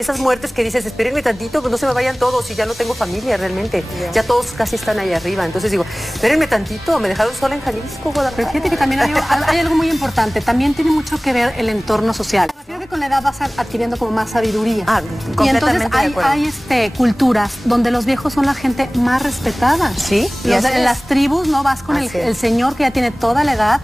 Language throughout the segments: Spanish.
Esas muertes que dices, espérenme tantito, pues no se me vayan todos y ya no tengo familia realmente. Ya todos casi están ahí arriba. Entonces digo, espérenme tantito, me dejaron sola en Jalisco, Pero fíjate que también hay, hay, algo muy importante, también tiene mucho que ver el entorno social. Creo que con la edad vas adquiriendo como más sabiduría. Ah, y entonces hay, hay, este, culturas donde los viejos son la gente más respetada. Sí. Y en las tribus, ¿no? Vas con el, el, señor que ya tiene toda la edad.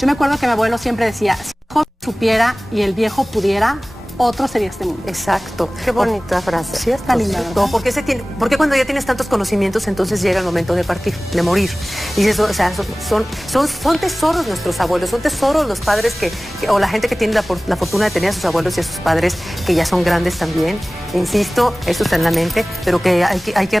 Yo me acuerdo que mi abuelo siempre decía, si el joven supiera y el viejo pudiera, otro sería este mundo. Exacto. Qué bonita frase. Sí, está linda. porque, se tiene, porque cuando ya tienes tantos conocimientos, entonces llega el momento de partir, de morir. Y eso, o sea, son, son, son tesoros nuestros abuelos, son tesoros los padres que, o la gente que tiene la, la, fortuna de tener a sus abuelos y a sus padres que ya son grandes también. Insisto, eso está en la mente, pero que hay que, hay que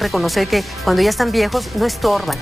reconocer que cuando ya están viejos no estorban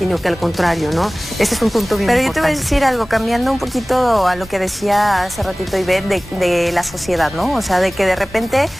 sino que al contrario, ¿no? Ese es un punto bien Pero yo te voy a decir algo, cambiando un poquito a lo que decía hace ratito Ivette de, de la sociedad, ¿no? O sea, de que de repente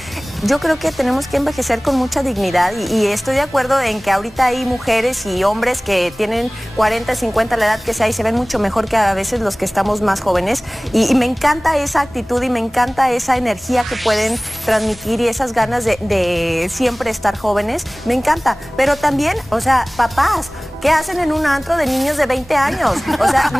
yo creo que tenemos que envejecer con mucha dignidad y, estoy de acuerdo en que ahorita hay mujeres y hombres que tienen 40, 50, la edad que sea y se ven mucho mejor que a veces los que estamos más jóvenes y, me encanta esa actitud y me encanta esa energía que pueden transmitir y esas ganas de, de siempre estar jóvenes, me encanta, pero también, o sea, papás, ¿Qué hacen en un antro de niños de 20 años? O sea,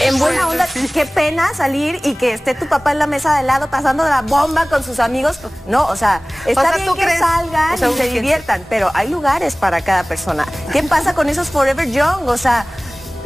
en buena onda, qué pena salir y que esté tu papá en la mesa de lado pasando la bomba con sus amigos. No, o sea, está bien que salgan y se diviertan, pero hay lugares para cada persona. ¿Qué pasa con esos Forever Young? O sea,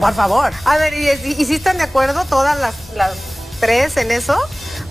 por favor. A ver, ¿y, y, si están de acuerdo todas las, las tres en eso?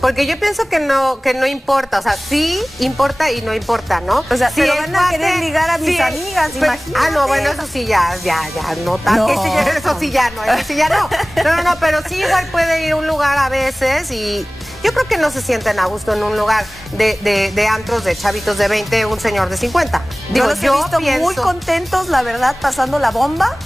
Porque yo pienso que no, que no importa, o sea, sí importa y no importa, ¿no? O sea, si pero van a querer ligar a mis amigas, imagínate. Ah, no, bueno, eso sí ya, ya, ya, no tanto. Eso sí ya no, eso sí ya no. No, no, no, pero sí igual puede ir a un lugar a veces y, yo creo que no se sienten a gusto en un lugar de, antros de chavitos de 20, un señor de 50. Digo, yo, los he visto muy contentos, la verdad, pasando la bomba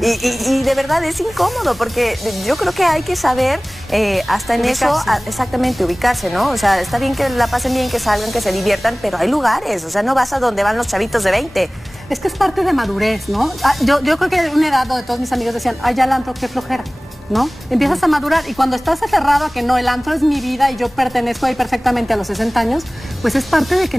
y, de verdad es incómodo porque yo creo que hay que saber eh, hasta en eso exactamente ubicarse, ¿no? O sea, está bien que la pasen bien, que salgan, que se diviertan, pero hay lugares, o sea, no vas a donde van los chavitos de 20. Es que es parte de madurez, ¿no? Ah, yo, yo creo que hay una edad donde todos mis amigos decían, ay, ya el antro, qué flojera. ¿No? Empiezas a madurar y cuando estás aferrado a que no, el antro es mi vida y yo pertenezco ahí perfectamente a los 60 años, pues es parte de que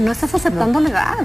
no estás aceptando la edad.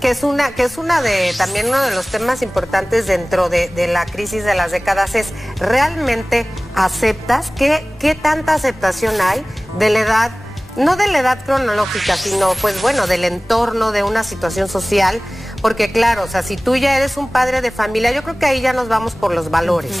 Que es una, que es una de, también uno de los temas importantes dentro de, la crisis de las décadas es, ¿realmente aceptas? ¿Qué, ¿Qué tanta aceptación hay de la edad? No de la edad cronológica, sino pues bueno, del entorno, de una situación social porque claro, o sea, si tú ya eres un padre de familia, yo creo que ahí ya nos vamos por los valores,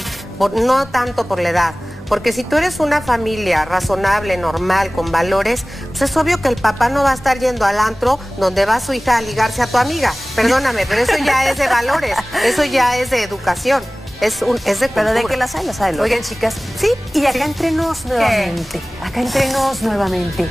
no tanto por la edad. Porque si tú eres una familia razonable, normal, con valores, pues es obvio que el papá no va a estar yendo al antro donde va su hija a ligarse a tu amiga. Perdóname, pero eso ya es de valores, eso ya es de educación. Es, un, es de Pero de que las hay, las hay. Oigan, chicas, sí, y acá entre nos nuevamente, acá entre nos nuevamente.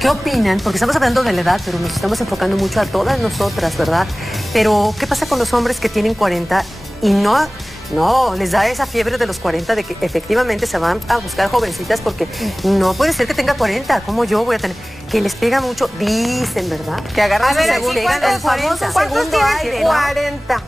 ¿Qué opinan? Porque estamos hablando de la edad, pero nos estamos enfocando mucho a todas nosotras, ¿verdad? Pero, ¿qué pasa con los hombres que tienen 40 y no no, les da esa fiebre de los 40 de que efectivamente se van a buscar jovencitas porque no puede ser que tenga 40, como yo voy a tener, que les pega mucho, dicen, ¿verdad? Que agarran el segundo, el famoso segundo aire, 40.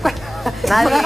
Nadie.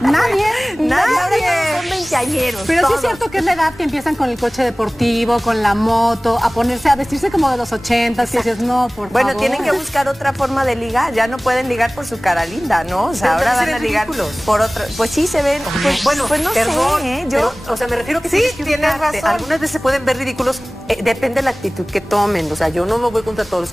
Nadie. Nadie. Son veinteañeros. Pero sí es cierto que es la edad que empiezan con el coche deportivo, con la moto, a ponerse, a vestirse como de los ochentas, que dices, no, por Bueno, tienen que buscar otra forma de ligar. Ya no pueden ligar por su cara linda, ¿no? O sea, ahora van a ligar por otro. Pues sí se ven. Pues, bueno, pues no perdón, sé, ¿eh? Yo, o sea, me refiero que sí, tienes razón. Algunas veces se pueden ver ridículos, eh, depende de la actitud que tomen. O sea, yo no me voy contra todos los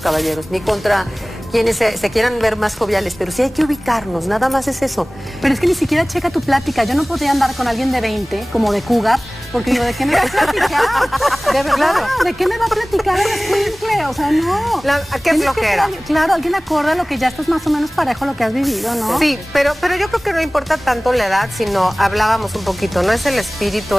caballeros, ni contra quienes se, quieran ver más joviales, pero sí hay que ubicarnos, nada más es eso. Pero es que ni siquiera checa tu plática. Yo no podría andar con alguien de 20, como de cougar, porque digo, ¿de qué me va a platicar? De verdad, ¿de qué me va a platicar el escuincle? O sea, no. ¿A qué flojera? claro, alguien acorde a lo que ya estás más o menos parejo lo que has vivido, ¿no? Sí, pero, pero yo creo que no importa tanto la edad, sino hablábamos un poquito, no es el espíritu,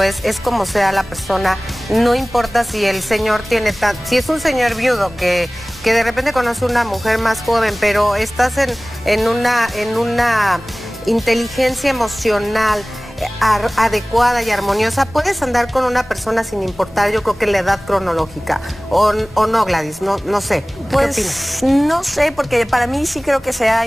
es, es como sea la persona, no importa si el señor tiene tan, si es un señor viudo que que de repente conoce una mujer más joven, pero estás en, en, una, en una inteligencia emocional eh, adecuada y armoniosa, puedes andar con una persona sin importar, yo creo que la edad cronológica, o, no Gladys, no, no sé. Pues no sé, porque para mí sí creo que sea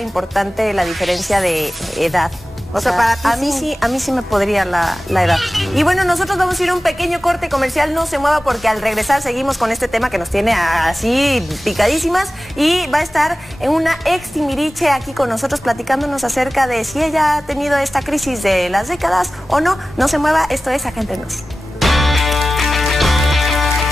importante la diferencia de edad O sea, para a mí sí, a mí sí me podría la, la, edad. Y bueno, nosotros vamos a ir a un pequeño corte comercial, no se mueva porque al regresar seguimos con este tema que nos tiene así picadísimas y va a estar en una ex Timiriche aquí con nosotros platicándonos acerca de si ella ha tenido esta crisis de las décadas o no. No se mueva, esto es Acá Entre Nos.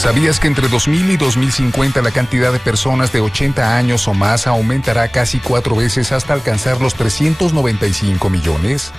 ¿Sabías que entre 2000 y 2050 la cantidad de personas de 80 años o más aumentará casi cuatro veces hasta alcanzar los 395 millones?